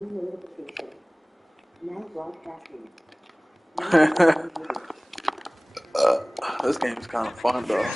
Uh, this game is kind of fun though.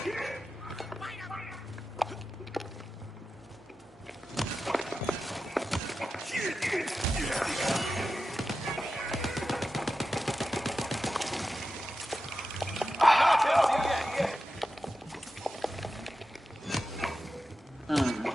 Hmm.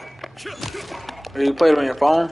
You playing on your phone?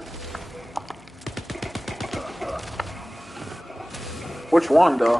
Which one though?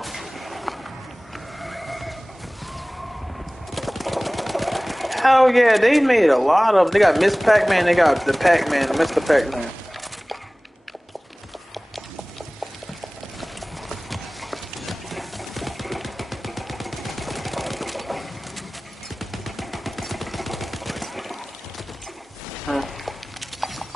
Hell yeah, they made a lot of. Them. They got Miss Pac-Man. They got the Pac-Man, Mr. Pac-Man.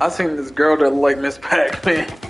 I seen this girl that looked like Miss Pac-Man.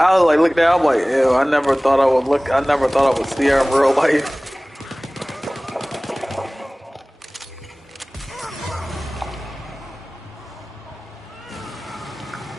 I was like, look there. I'm like, ew. I never thought I would look. I never thought I would see her in real life.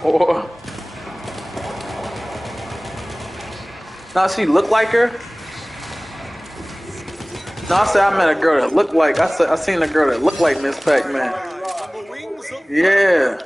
Or now she looked like her. No, I said I met a girl that looked like. I said I seen a girl that looked like Miss Pac-Man. Yeah.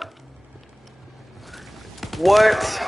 What?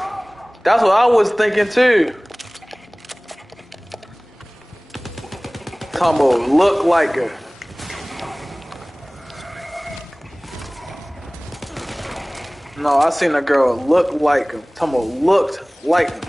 That's what I was thinking too. Combo look like her. No, I seen a girl look like him. Tumbo looked like him.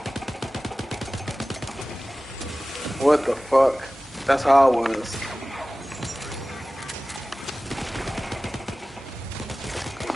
What the fuck? That's how I was.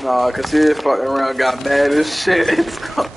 Nah, cause he fucking around got mad as shit.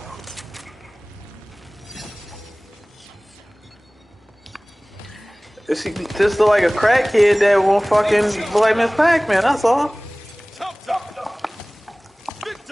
just like a crackhead that won't fucking like Miss Pac-Man, that's all.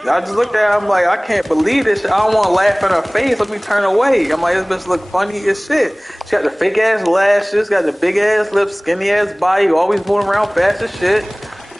I just looked at her, I'm like, I can't believe this. I don't want to laugh in her face. Let me turn away. I'm like, this bitch look funny as shit. She got the fake ass lashes, got the big ass lips, skinny ass body, always moving around fast as shit.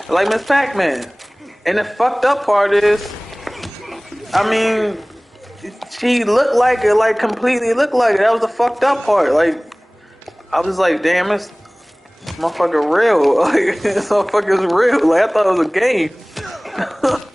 Like Miss Pac-Man. And the fucked up part is, I mean, she looked like it, like completely looked like it. That was the fucked up part. Like, I was like, damn, this motherfucker real. Like, this motherfucker's real. Like, I thought it was a game.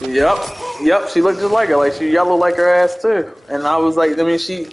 Yep, yep. She looked just like her. Like she yellow like her ass too. And I was like, I mean, she.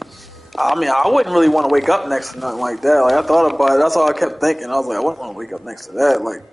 I mean, I wouldn't really want to wake up next to nothing like that. Like I thought about it. That's all I kept thinking. I was like, I wouldn't want to wake up next to that. Like,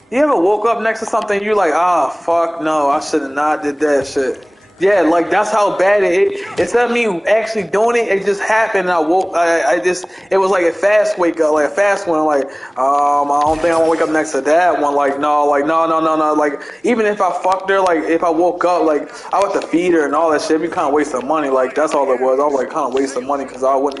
you ever woke up next to something you like, ah, fuck, no, I should have not did that shit. Yeah, like that's how bad it. it instead of me actually doing it, it just happened. I woke. I, I just. It was like a fast wake up, like a fast one. Like, um, I don't think I want to wake up next to that one. Like, no, like no, no, no, no. Like, even if I fucked her, like if I woke up, like I would have to feed her and all that shit. Be kind of waste of money. Like that's all it was. I was like kind of waste of money because I wouldn't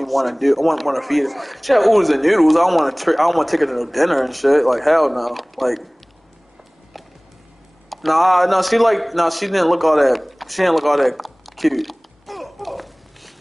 even want to do. I wouldn't want to feed her. She had oodles and noodles. I don't want to. I don't want to take her to no dinner and shit. Like hell no. Like. Nah, no, she like, no, she didn't look all that. She didn't look all that cute.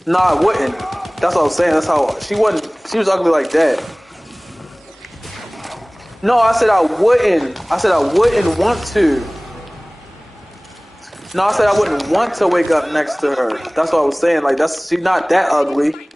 Nah, I wouldn't. That's what I was saying. That's how she wasn't. She was ugly like that. No, I said I wouldn't. I said I wouldn't want to. No, I said I wouldn't want to wake up next to her. That's what I was saying. Like that's she's not that ugly.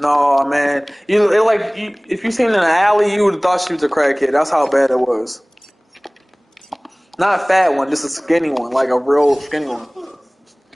No, man. You it like you, if you seen in an alley, you would have thought she was a crackhead. That's how bad it was. Not a fat one, just a skinny one, like a real skinny one.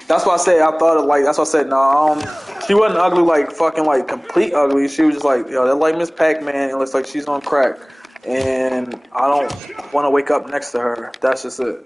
That's why I said I thought of like. That's why I said no. Um, she wasn't ugly like fucking like complete ugly. She was just like yo, that like Miss Pac-Man. It looks like she's on crack, and I don't want to wake up next to her. That's just it.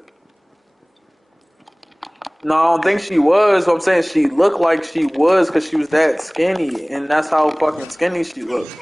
No, I don't think she was. But I'm saying she looked like she was because she was that skinny, and that's how fucking skinny she looked.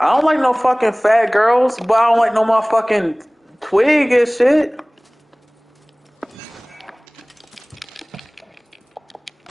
I don't like no fucking fat girls, but I don't like no motherfucking twig and shit.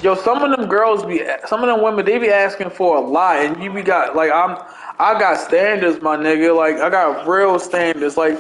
Yo, some of them girls be, some of them women, they be asking for a lot, and you be got like I'm, I got standards, my nigga. Like I got real standards. Like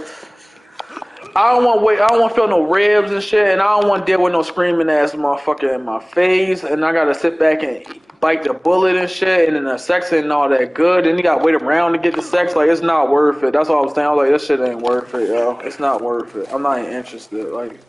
I don't want wait, I don't want feel no ribs and shit, and I don't want to deal with no screaming ass motherfucker in my face, and I gotta sit back and bite the bullet and shit, and then the sex ain't all that good. Then you gotta wait around to get the sex. Like it's not worth it. That's all I was saying. I was like, this shit ain't worth it, yo. It's not worth it. I'm not even interested. Like,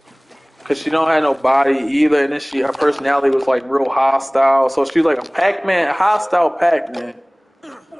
cause she don't have no body either, and then she her personality was like real hostile. So she was like a Pac-Man, hostile Pac-Man.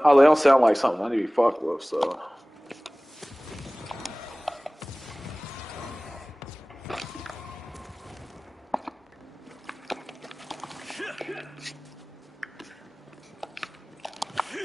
I like, don't sound like something I need to be fucked with. So.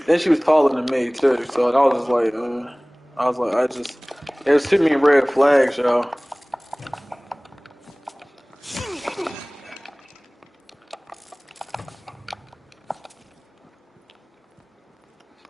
Then she was taller than me too, so I was just like, uh, I was like, I just, it was too many red flags, yo.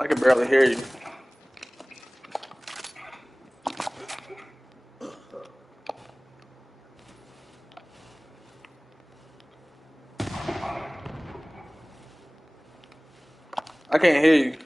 I can barely hear you. I can't hear you.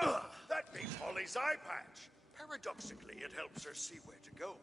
Ah, that beats Holly's eye patch. Paradoxically, it helps her see where to go.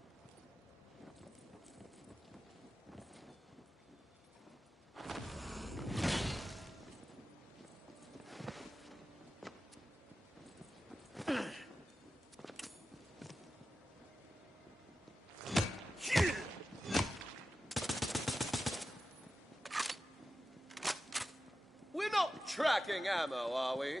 We're not tracking ammo, are we?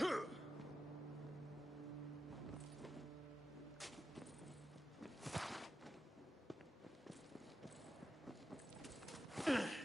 Ugh.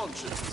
conscience is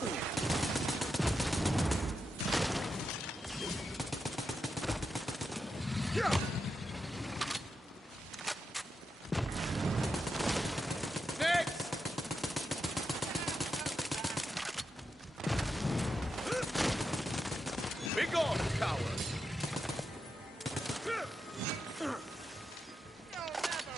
Next!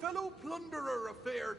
Fellow plunderer a fair.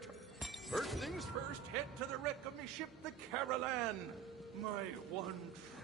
First things first, head to the wreck of me ship, the Caroline. My one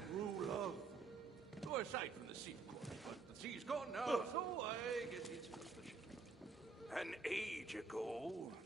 true love. Go aside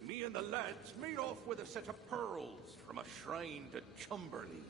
me and the lads made off with a set of pearls from a shrine to Chumberly,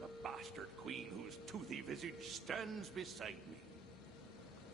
the bastard queen whose toothy visage stands beside me.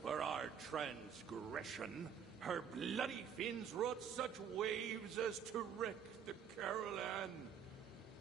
For our transgression, her bloody fins wrought such waves as to wreck the Caroline,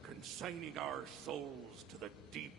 consigning our souls to the deep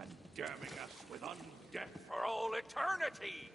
and damning us with undeath for all eternity.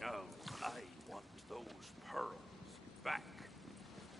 Now I want those pearls.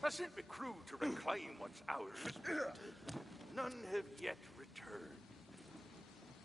I sent my crew to reclaim what's ours, but none have yet returned.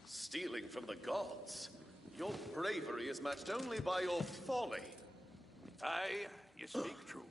Stealing from the gods? Your bravery is matched only by your folly. Aye, you speak truly.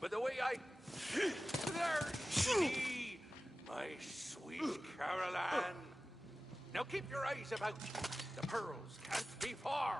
But the way I... There she, my sweet Caroline. Now keep your eyes about you. The pearls can't be far.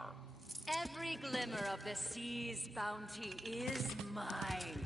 Every glimmer of the sea's bounty is mine.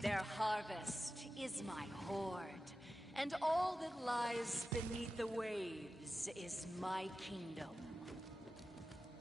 Their harvest is my hoard. And all that lies beneath the waves is my kingdom.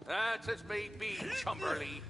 That's as may be, Chumberly.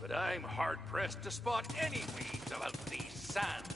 But I'm hard pressed to spot any weeds about these sands.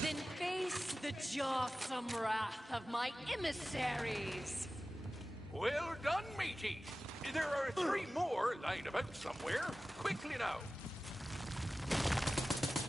Then face the jawsome wrath of my emissaries. Well done, matey. There are three more lying about somewhere. Quickly now.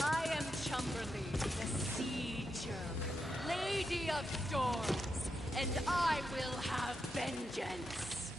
I am Chumberly, the Sea Germ, Lady of Storms, and I will have vengeance.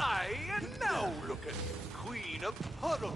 I am now looking, Queen of Puddles,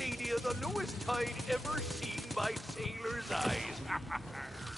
Lady of the lowest tide ever seen by sailors' eyes.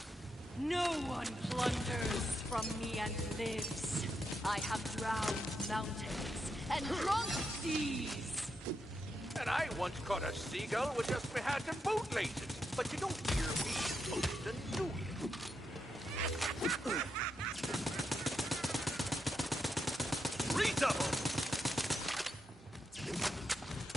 No one plunders from me and lives. I have drowned mountains and drunk seas. and I once caught a seagull with just my hat and bootlaces. But you don't hear me toasting, do you?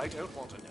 I don't want to know.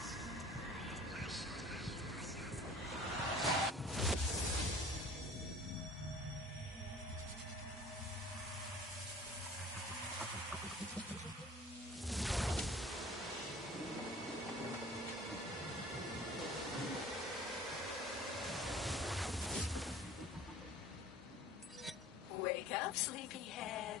Up, sleepyhead.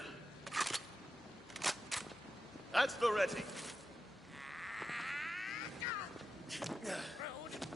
That's Veretti.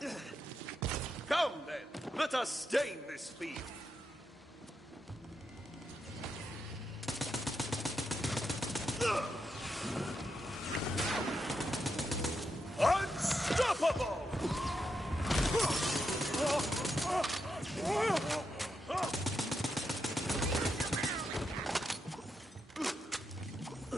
Come then, let us stain this field.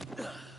Ugh.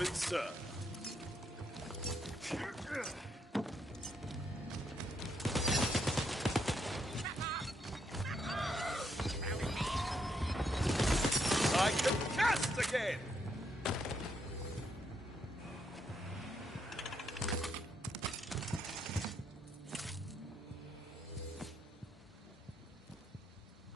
Been served.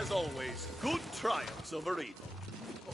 As always, good triumphs over evil.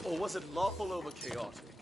Or was it lawful over chaotic?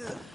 Yeah.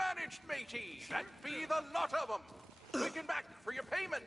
Managed, matey. That be the lot of 'em. Quick and back for your payment.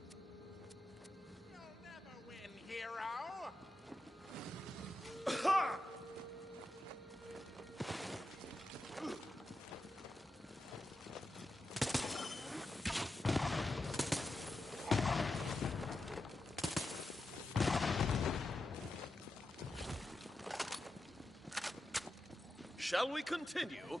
Shall we continue?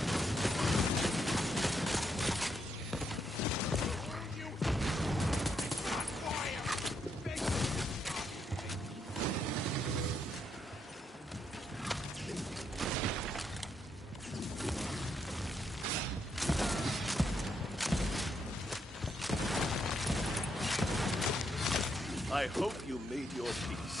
I hope you made your peace.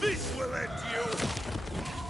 This will end you!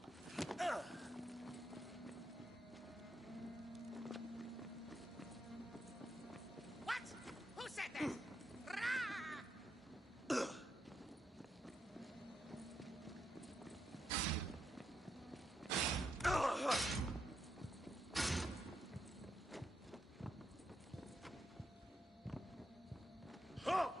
喝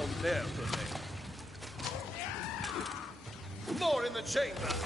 down there for me. More in the chamber!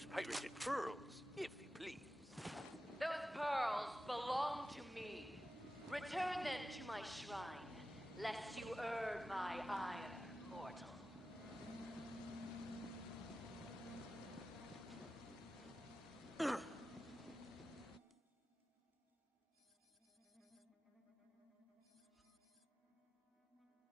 was pirated pearl.